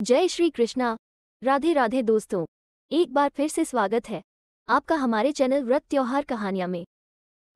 जय श्री कृष्णा। राधे राधे दोस्तों, एक बार फिर से स्वागत है आपका हमारे चैनल व्रत त्योहार कहानियाँ में।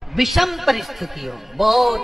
विषम परिस्थितियों, बहुत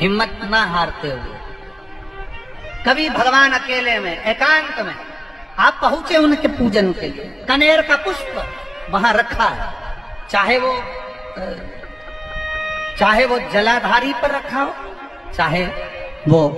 हिम्मत न हारते हुए। कभी भगवान अकेले में, एकांत में, आप पहुँचे उनके पूजन के लिए। कनेर का पुष्प वहाँ रखा है। चाहे वो चाहे वो जलाधारी पर रखा हो, चाहे वो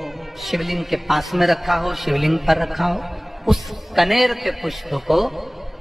शिवलिंग के पास में रखा हो, शिवलिंग पर रखा हो, उस कनेर के पुष्प को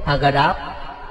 अगर आप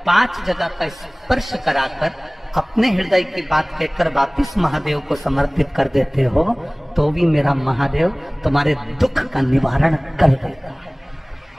पाँच जगह का स्पर्श कराकर अपने हृदय की बात कहकर वापिस महादेव को समर्पित कर देते हो तो भी मेरा महादेव तुम्हारे दुख का निवारण कर देता है।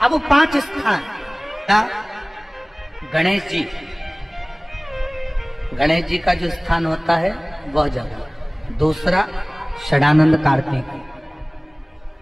अब पाँच स्थान। गणेश जी। गणेश जी का जो स्थान होता है, वह जगह। दूसरा, षडानंद कार्तिक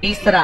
तीसरा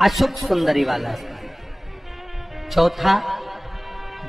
अशुक सुंदरी वाला। स्थान चौथा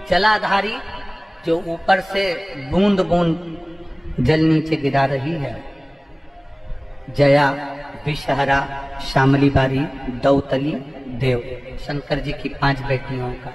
जलाधारी जो ऊपर से बूंद बूंद जल नीचे गिरा रही है। जया, विषहरा श्यामली बारी दौतली, देव, शंकर जी की पाँच बेटियों का।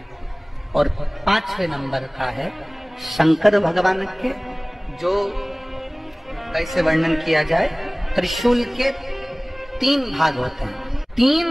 और पाँचवें नंबर का है शंकर भगवान के, जो कैसे वर्णन किया जाए, त्रिशूल के तीन भाग होते हैं। तीन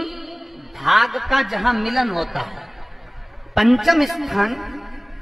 भाग का जहाँ मिलन होता है, पंचम स्थान,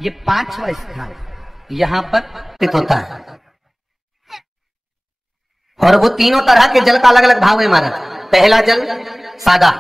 ये पांचवा स्थान, यहाँ पर स्थित होता है। और वो तीनों तरह के जल का अलग अलग भाव है महाराज पहला जल, सादा,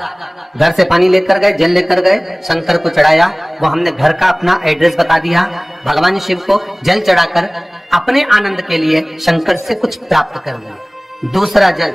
घर से पानी लेकर गए, जल लेकर गए, शंकर को चढ़ाया, वो हमने घर का अपना एड्रेस बता दिया, भगवान शिव को जल चढ़ाकर अपने आनंद के लिए शंकर से कुछ प्राप्त कर लिया। दूसरा जल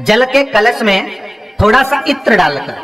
जल के कलश में थोड़ा सा इत्र डालकर,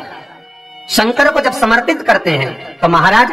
शंकर को जब समर्पित करते हैं तो महाराज,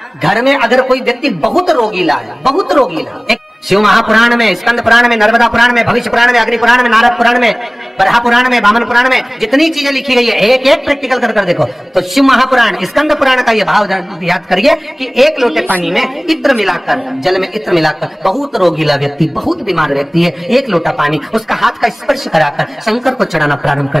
घर में अगर कोई व्यक्ति बहुत रोगीला है बहुत रोगीला शिव महापुराण में, स्कंद पुराण में, नर्मदा पुराण में, भविष्य पुराण में अग्नि पुराण में, नारद पुराण में बरहा पुराण में, बामन पुराण में जितनी चीज़ें लिखी गई है एक एक प्रैक्टिकल कर कर देखो। तो शिव महापुराण, स्कंद पुराण का ये भाव याद करिए कि एक लोटे पानी में इत्र मिलाकर, जल में इत्र मिलाकर, बहुत रोगीला व्यक्ति, बहुत बीमार व्यक्ति है, एक लोटा पानी, उसका हाथ का स्पर्श कराकर शंकर को चढ़ाना प्रारंभ कर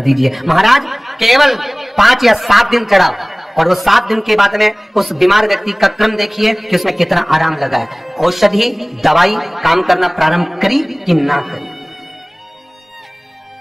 दीजिए। महाराज, केवल पाँच या सात दिन चढ़ाओ, और वो सात दिन के बाद में उस बीमार व्यक्ति का क्रम देखिए कि उसमें कितना आराम लगा है। औषधि, दवाई, काम करना प्रारंभ करी कि ना करी।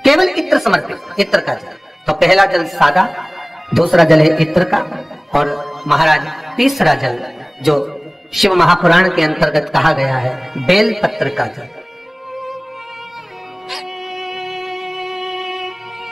केवल इत्र समर्पित, इत्र का जल। तो पहला जल सादा दूसरा जल है इत्र का, और महाराज तीसरा जल, जो शिव महापुराण के अंतर्गत कहा गया है बेल पत्र का जल।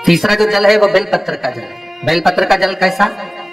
तीसरा जो जल है, वो बेलपत्र का जल बेलपत्र का जल कैसा?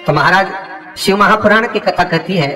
तो महाराज, शिव महापुराण की कथा कहती है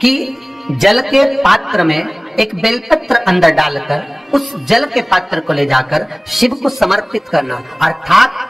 कि जल के पात्र में एक बेलपत्र अंदर डालकर उस जल के पात्र को ले जाकर शिव को समर्पित करना, अर्थात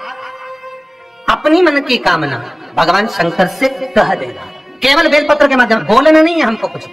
अपनी मन की कामना भगवान शंकर से कह देना। केवल बेलपत्र के माध्यम बोलना नहीं है हमको कुछ।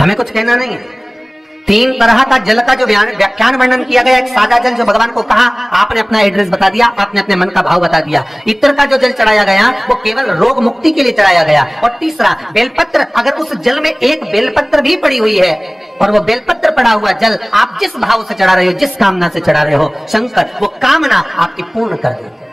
हमें कुछ कहना नहीं है। तीन तरह का जल का जो व्याख्यान वर्णन किया गया, एक सादा जल जो भगवान को कहा, आपने अपना एड्रेस बता दिया, आपने अपने मन का भाव बता दिया। इत्र का जो जल चढ़ाया गया, वो केवल रोग मुक्ति के लिए चढ़ाया गया। और तीसरा, बेलपत्र, अगर उस जल में एक बेलपत्र भी पड़ी हुई है, और वो बेलपत्र पड़ा हुआ जल आप जिस भाव से चढ़ा रहे हो, जिस कामना से चढ़ा रहे हो, शंकर, वो कामना आपकी पूर्ण कर देते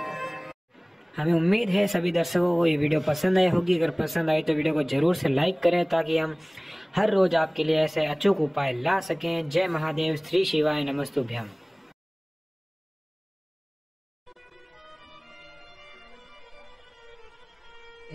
हमें उम्मीद है सभी दर्शकों को ये वीडियो पसंद आई होगी। अगर पसंद आए तो वीडियो को ज़रूर से लाइक करें ताकि हम हर रोज आपके लिए ऐसे अचूक उपाय ला सकें। जय महादेव, श्री शिवाय नमस्तुभ्यम।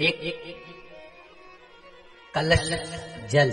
एक एक कलश जल।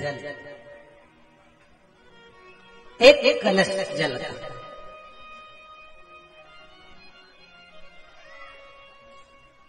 एक एक कलश जल।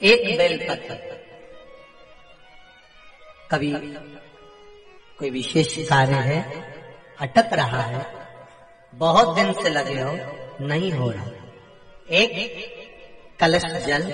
एक बेल पत्र कभी कोई विशेष कार्य है, अटक रहा है, बहुत दिन से लगे हो, नहीं हो रहा। एक कलश जल,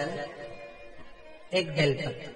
एक बेलपत्र।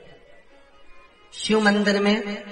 शिव मंदिर में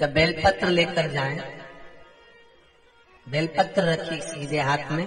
जब बेलपत्र लेकर जाएँ, बेलपत्र रखी सीधे हाथ में,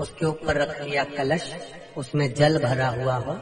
उसके ऊपर रख लिया कलश, उसमें जल भरा हुआ हो।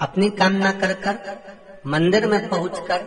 अपनी कामना कर कर मंदिर में पहुंचकर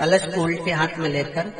कलश को उल्टे हाथ में लेकर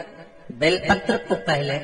बेलपत्र को पहले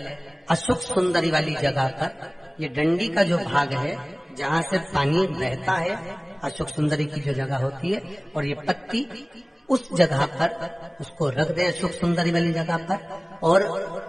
अशुक सुंदरी वाली जगह पर, ये डंडी का जो भाग है, जहाँ से पानी बहता है, अशोक सुंदरी की जो जगह होती है, और ये पत्ती उस जगह पर, उसको रख दे अशोक सुंदरी वाली जगह पर, और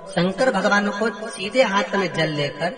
शंकर भगवान को सीधे हाथ में जल लेकर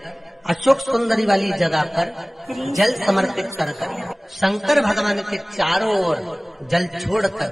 अशोक सुंदरी वाली जगह पर जल समर्पित कर कर शंकर भगवान के चारों ओर जल छोड़कर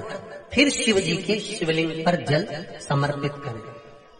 फिर शिव जी के शिवलिंग पर जल समर्पित कर।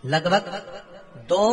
लगभग दो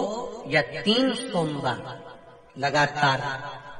या तीन सोमवार लगातार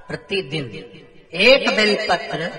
प्रतिदिन एक बेलपत्र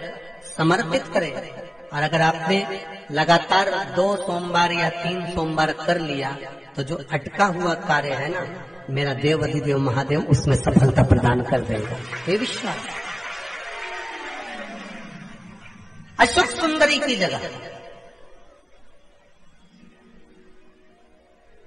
समर्पित करें। और अगर आपने लगातार दो सोमवार या तीन सोमवार कर लिया तो जो अटका हुआ कार्य है ना मेरा देव अधिदेव महादेव उसमें सफलता प्रदान कर देगा। ये विश्वास। अशोक सुंदरी की जगह।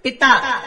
पिता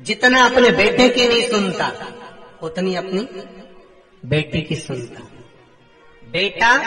जितना अपने बेटे की नहीं सुनता, उतनी अपनी बेटी की सुनता। बेटा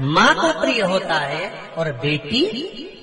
माँ को प्रिय होता है और बेटी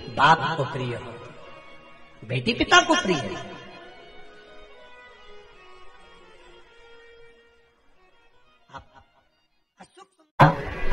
बाप को प्रिय होती है। बेटी पिता को प्रिय है।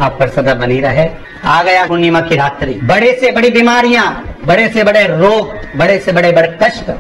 आप पर सदा बनी रहे। आ गया पूर्णिमा की रात्रि। बड़े से बड़ी बीमारियाँ, बड़े से बड़े रोग, बड़े से बड़े बड़े कष्ट,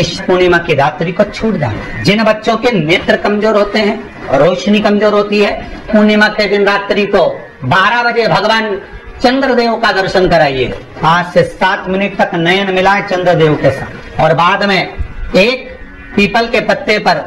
इस पूर्णिमा की रात्रि को छूट जाए। जिन बच्चों के नेत्र कमज़ोर होते हैं, रोशनी कमज़ोर होती है, पूर्णिमा के दिन रात्रि को 12 बजे भगवान चंद्रदेव का दर्शन कराइए। आज से सात मिनट तक नयन मिलाए चंद्रदेव के साथ। और बाद में एक पीपल के पत्ते पर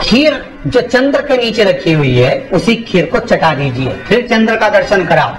खीर जो चंद्र के नीचे रखी हुई है, उसी खीर को चटा दीजिए। फिर चंद्र का दर्शन कराओ।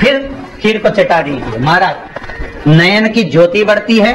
फिर खीर को चटा दीजिए। महाराज, नयन की ज्योति बढ़ती है,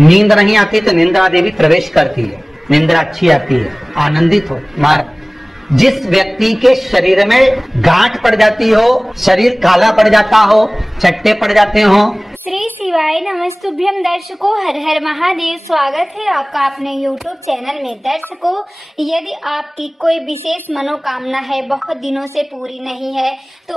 नींद नहीं आती तो निंद्रा देवी प्रवेश करती है। निंद्रा अच्छी आती है, आनंदित हो। महाराज, जिस व्यक्ति के शरीर में गांठ पड़ जाती हो, शरीर काला पड़ जाता हो, चट्टे पड़ जाते हो श्री शिवाय नमस्तुभ्यम दर्शकों, हर हर महादेव, स्वागत है आपका अपने YouTube चैनल में। दर्शकों, यदि आपकी कोई विशेष मनोकामना है, बहुत दिनों से पूरी नहीं है तो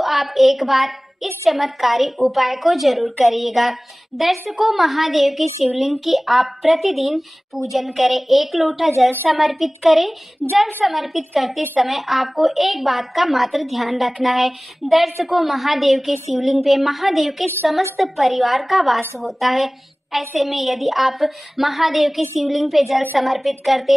आप एक बार इस चमत्कारी उपाय को ज़रूर करिएगा। दर्शकों, महादेव की शिवलिंग की आप प्रतिदिन पूजन करें। एक लोटा जल समर्पित करें। जल समर्पित करते समय आपको एक बात का मात्र ध्यान रखना है। दर्शकों, महादेव के शिवलिंग पे महादेव के समस्त परिवार का वास होता है। ऐसे में यदि आप महादेव की शिवलिंग पे जल समर्पित करते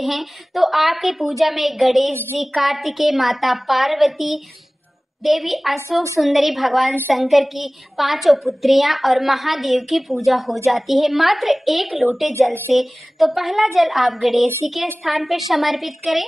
हैं तो आपकी पूजा में गणेश जी, कार्तिकेय माता, पार्वती देवी अशोक सुंदरी भगवान शंकर की पाँचों पुत्रिया और महादेव की पूजा हो जाती है। मात्र एक लोटे जल से तो पहला जल आप गणेश जी के स्थान पर समर्पित करें।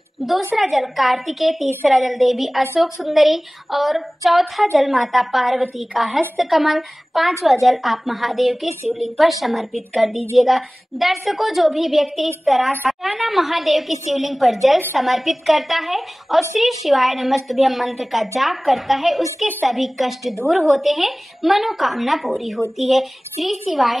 दूसरा जल कार्तिकेय, तीसरा जल देवी अशोक सुंदरी और चौथा जल माता पार्वती का हस्त कमल, पांचवा जल आप महादेव के शिवलिंग पर समर्पित कर दीजिएगा। दर्शकों, जो भी व्यक्ति इस तरह सालाना महादेव की शिवलिंग पर जल समर्पित करता है और श्री शिवाय नमस्तुभ्यम मंत्र का जाप करता है, उसके सभी कष्ट दूर होते हैं, मनोकामना पूरी होती है। श्री शिवाय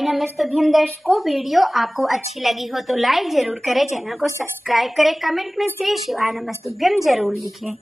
नमस्तुभ्यम दर्शकों, वीडियो आपको अच्छी लगी हो तो लाइक ज़रूर करे, चैनल को सब्सक्राइब करे, कमेंट में श्री शिवाय नमस्तुभ्यम ज़रूर लिखें।